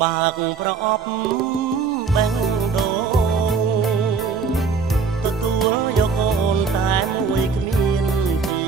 កប្រអប់បេះដូងទទួលយកអូនតែមួយគ្មានទី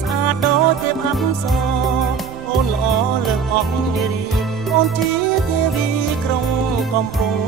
ស្អាតដូចទេពអប្សរអូនល្អលើសអស់នារីអូនជាទេវីក្រុងកំពង់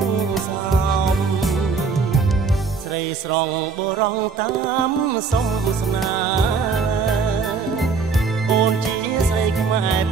សោមស្រីស្រងបរងតាមសំស្នាអូនជាស្រីខ្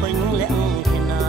មែរពេញលក្ខណា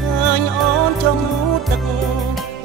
ឃើញអូនចង់ទឹក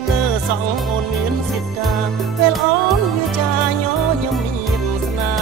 លើសងអូនមានសិទ្ធកាពេលអូនវាចាញញឹមមានស្នា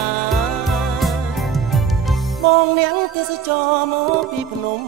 បងនាងទេសចរមកពីភ្នំ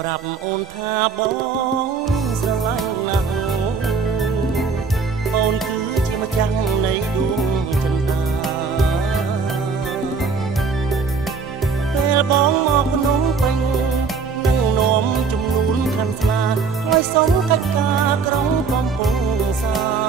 ប្រាប់អូនថាបងស្រឡាញ់ណាស់អូនគឺជាម្ចាស់នៃដួងចិន្តាពេលបងមកភ្នំពេញនឹងនាំចំនួនខាន់ស្លាឲ្យសុំកិច្ចការក្រុងកំពង់សោ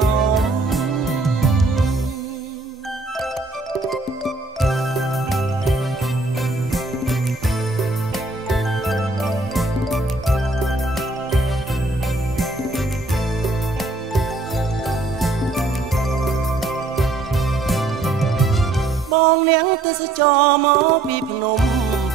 ងនាងទេសចរមកពីភ្នំ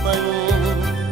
ពេញ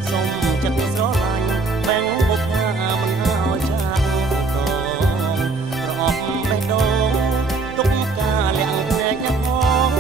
សុំចិត្តស្រឡាញ់បេះបុកហាមិនអោចាក់តងប្រអប់បេះដូងទុកការលាក់ភ្នែកយ៉ាងផង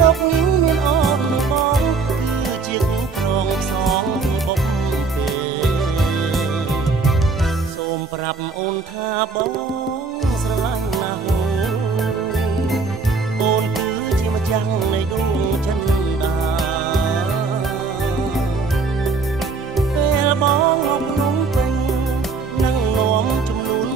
លោកនាងមានអូនបងគឺជាគូក្រងផ្សងបុកពេសូមប្រាប់អូនថាបងស្រឡាញ់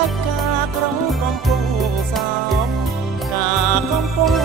កិច្ចការក្រុងកំពង់សោមការកំពង់